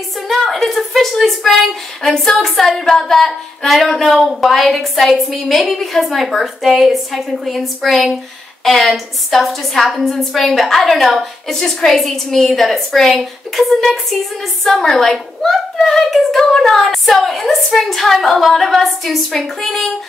So now it is officially spring and I'm so excited about that and I don't know why it excites me. Maybe because my birthday is technically in spring and stuff just happens in spring, but I don't know. It's just crazy to me that it's spring because the next season is summer. Like, what the heck is going on? So in the springtime, a lot of us do spring cleaning.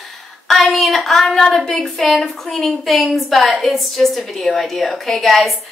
I mean, I'm not a big fan of cleaning things, but it's just a video idea, okay guys?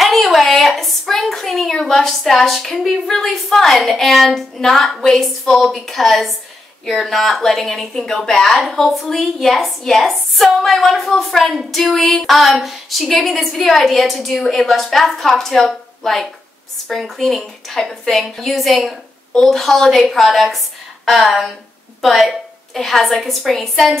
Anyway, spring cleaning your Lush stash can be really fun and not wasteful because you're not letting anything go bad, hopefully, yes, yes. So my wonderful friend Dewey, um, she gave me this video idea to do a Lush bath cocktail, like spring cleaning type of thing, using old holiday products, um, but it has like a springy scent,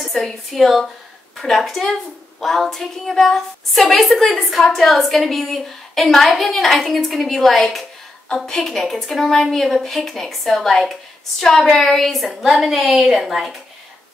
so you feel productive while taking a bath. So basically this cocktail is going to be, in my opinion, I think it's going to be like a picnic. It's going to remind me of a picnic. So like strawberries and lemonade and like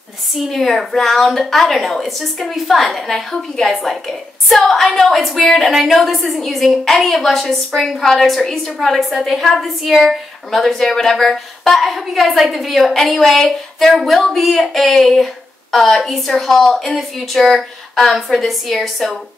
the scenery around. I don't know. It's just going to be fun and I hope you guys like it. So I know it's weird and I know this isn't using any of Lush's spring products or Easter products that they have this year or Mother's Day or whatever, but I hope you guys like the video anyway. There will be a uh, Easter haul in the future um, for this year, so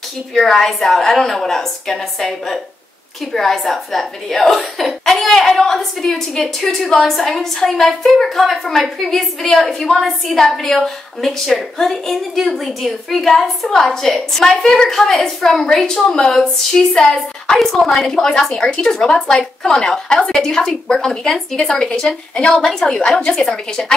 keep your eyes out. I don't know what I was gonna say, but keep your eyes out for that video. anyway, I don't want this video to get too, too long, so I'm going to tell you my favorite comment from my previous video. If you want to see that video, make sure to put it in the doobly-doo for you guys to watch it. My favorite comment is from Rachel Moats. She says, I do school online and people always ask me, are your teachers robots? Like, come on now. I also get, do you have to work on the weekends? Do you get summer vacation? And y'all, let me tell you, I don't just get summer vacation. I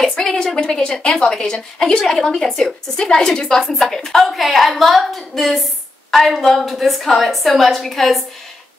get spring vacation, winter vacation, and fall vacation. And usually I get long weekends too. So stick that in your juice box and suck it. Okay, I loved this, I loved this comment so much because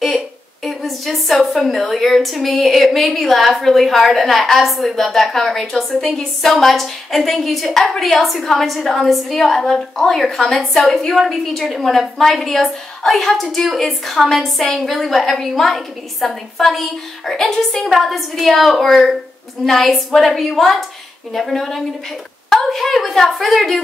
it it was just so familiar to me. It made me laugh really hard and I absolutely love that comment, Rachel. So thank you so much and thank you to everybody else who commented on this video. I loved all your comments. So if you want to be featured in one of my videos, all you have to do is comment saying really whatever you want. It could be something funny or interesting about this video or nice, whatever you want. You never know what I'm going to pick. Okay, without further ado,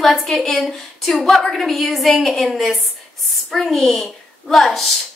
let's get into what we're going to be using in this springy, lush,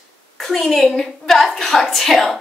cleaning bath cocktail.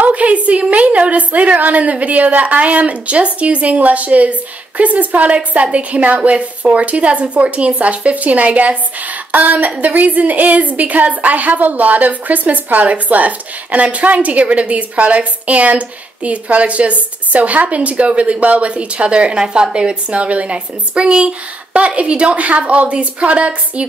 Okay, so you may notice later on in the video that I am just using Lush's Christmas products that they came out with for 2014 slash 15, I guess. Um, the reason is because I have a lot of Christmas products left, and I'm trying to get rid of these products, and these products just so happen to go really well with each other, and I thought they would smell really nice and springy. But if you don't have all these products, you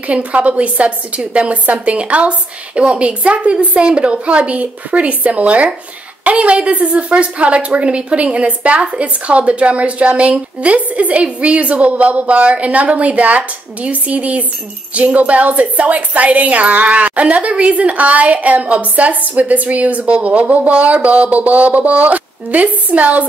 can probably substitute them with something else. It won't be exactly the same, but it will probably be pretty similar. Anyway, this is the first product we're going to be putting in this bath. It's called the Drummer's Drumming. This is a reusable bubble bar, and not only that, do you see these jingle bells? It's so exciting! Ah! Another reason I am obsessed with this reusable bubble bar, bubble, bubble, bubble. This smells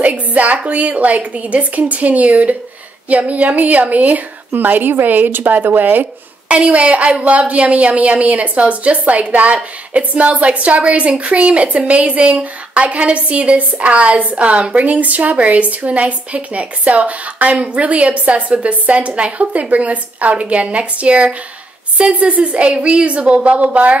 exactly like the discontinued Yummy Yummy Yummy Mighty Rage, by the way. Anyway, I loved Yummy Yummy Yummy and it smells just like that. It smells like strawberries and cream. It's amazing. I kind of see this as um, bringing strawberries to a nice picnic. So I'm really obsessed with this scent and I hope they bring this out again next year. Since this is a reusable bubble bar,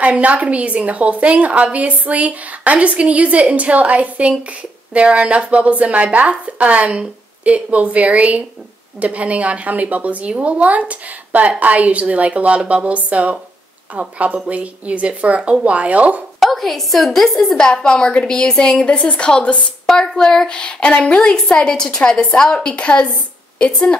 I'm not going to be using the whole thing, obviously. I'm just going to use it until I think there are enough bubbles in my bath. Um, it will vary depending on how many bubbles you will want, but I usually like a lot of bubbles, so I'll probably use it for a while. Okay, so this is the bath bomb we're going to be using. This is called the Sparkler, and I'm really excited to try this out because it's an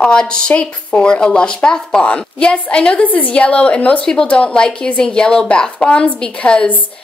odd shape for a Lush bath bomb. Yes, I know this is yellow, and most people don't like using yellow bath bombs because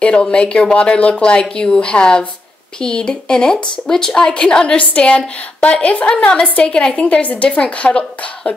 it'll make your water look like you have peed in it, which I can understand. But if I'm not mistaken, I think there's a different color. I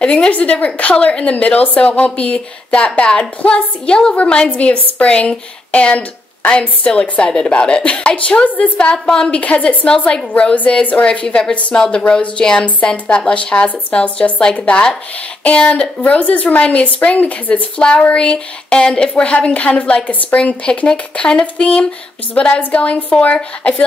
think there's a different color in the middle, so it won't be that bad. Plus, yellow reminds me of spring, and I'm still excited about it. I chose this bath bomb because it smells like roses, or if you've ever smelled the rose jam scent that Lush has, it smells just like that. And roses remind me of spring because it's flowery, and if we're having kind of like a spring picnic kind of theme, which is what I was going for, I feel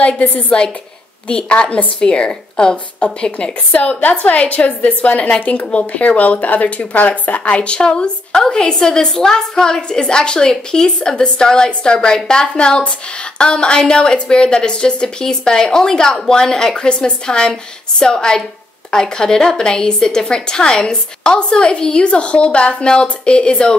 like this is like the atmosphere of a picnic. So that's why I chose this one and I think it will pair well with the other two products that I chose. Okay, so this last product is actually a piece of the Starlight Starbright Bath Melt. Um, I know it's weird that it's just a piece, but I only got one at Christmas time, so I I cut it up and I used it different times. Also, if you use a whole bath melt, it is a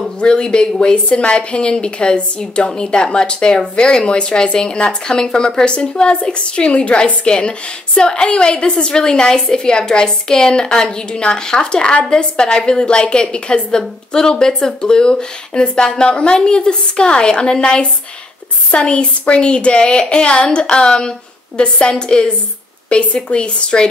really big waste in my opinion because you don't need that much. They are very moisturizing and that's coming from a person who has extremely dry skin. So anyway, this is really nice if you have dry skin. Um, you do not have to add this, but I really like it because the little bits of blue in this bath melt remind me of the sky on a nice sunny springy day and um, the scent is basically straight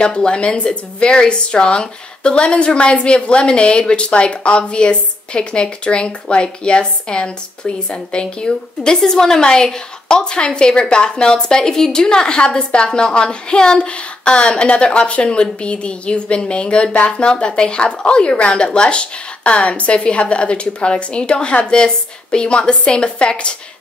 up lemons. It's very strong. The lemons reminds me of lemonade, which like obvious picnic drink like yes and please and thank you. This is one of my all-time favorite bath melts, but if you do not have this bath melt on hand, um, another option would be the You've Been Mangoed bath melt that they have all year round at Lush. Um, so if you have the other two products and you don't have this, but you want the same effect,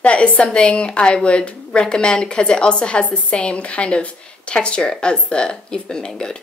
that is something I would recommend because it also has the same kind of texture as the You've Been Mangoed.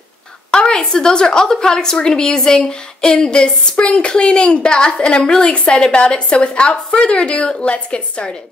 Alright, so those are all the products we're going to be using in this spring cleaning bath, and I'm really excited about it. So without further ado, let's get started.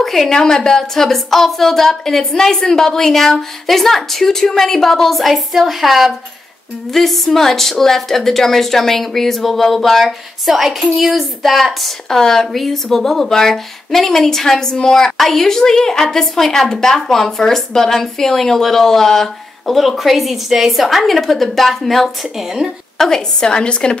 Okay, now my bathtub is all filled up and it's nice and bubbly now. There's not too, too many bubbles. I still have this much left of the Drummer's Drumming reusable bubble bar. So I can use that uh, reusable bubble bar many, many times more. I usually, at this point, add the bath bomb first, but I'm feeling a little, uh, a little crazy today, so I'm going to put the bath melt in. Okay, so I'm just going to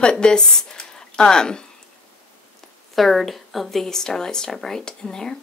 put this um, third of the Starlight Starbright in there.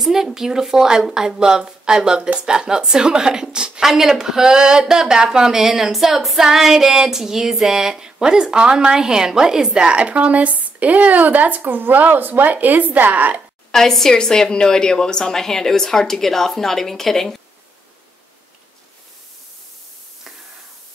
Isn't it beautiful? I, I love I love this bath melt so much. I'm gonna put the bath bomb in and I'm so excited to use it. What is on my hand? What is that? I promise. Ew, that's gross. What is that? I seriously have no idea what was on my hand. It was hard to get off, not even kidding.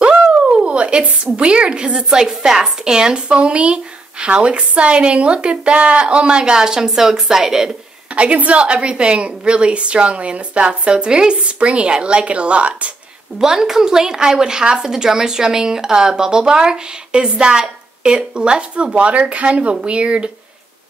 Ooh, it's weird because it's like fast and foamy. How exciting. Look at that. Oh my gosh, I'm so excited. I can smell everything really strongly in this bath, so it's very springy. I like it a lot. One complaint I would have for the Drummer's Drumming uh, Bubble Bar is that it left the water kind of a weird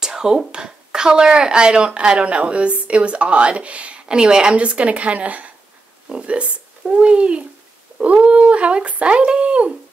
taupe color. I don't I don't know. It was it was odd. Anyway, I'm just gonna kind of move this. Ooh, how exciting!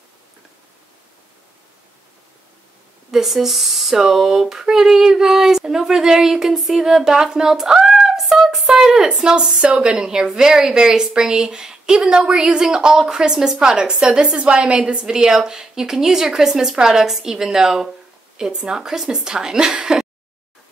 This is so pretty, you guys. And over there you can see the bath melt. Oh, I'm so excited. It smells so good in here. Very, very springy, even though we're using all Christmas products. So this is why I made this video. You can use your Christmas products even though it's not Christmas time.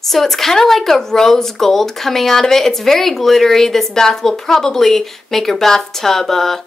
So it's kind of like a rose gold coming out of it. It's very glittery. This bath will probably make your bathtub uh,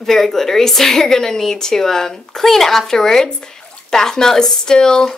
very glittery, so you're going to need to um, clean afterwards. Bath melt is still,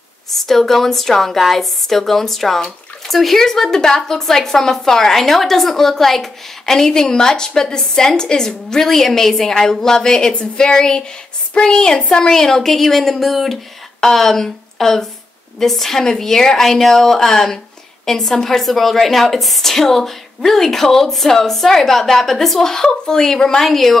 still going strong, guys. Still going strong. So here's what the bath looks like from afar. I know it doesn't look like anything much, but the scent is really amazing. I love it. It's very springy and summery, and it'll get you in the mood um, of this time of year. I know um, in some parts of the world right now it's still really cold, so sorry about that, but this will hopefully remind you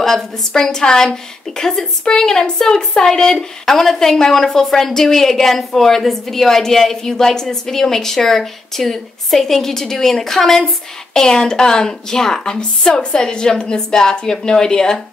of the springtime because it's spring and I'm so excited. I want to thank my wonderful friend Dewey again for this video idea. If you liked this video, make sure to say thank you to Dewey in the comments, and um, yeah, I'm so excited to jump in this bath, you have no idea.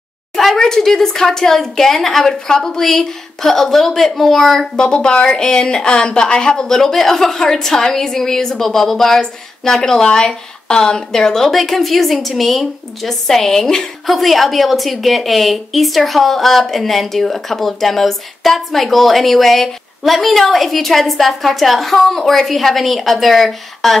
If I were to do this cocktail again, I would probably put a little bit more bubble bar in, um, but I have a little bit of a hard time using reusable bubble bars, not gonna lie. Um, they're a little bit confusing to me, just saying. Hopefully I'll be able to get a Easter haul up and then do a couple of demos. That's my goal anyway. Let me know if you tried this bath cocktail at home or if you have any other uh,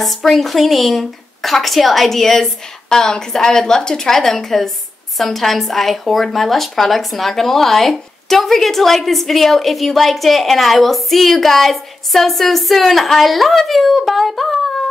spring cleaning cocktail ideas because um, I would love to try them because Sometimes I hoard my Lush products, not gonna lie. Don't forget to like this video if you liked it, and I will see you guys so, so soon. I love you. Bye-bye.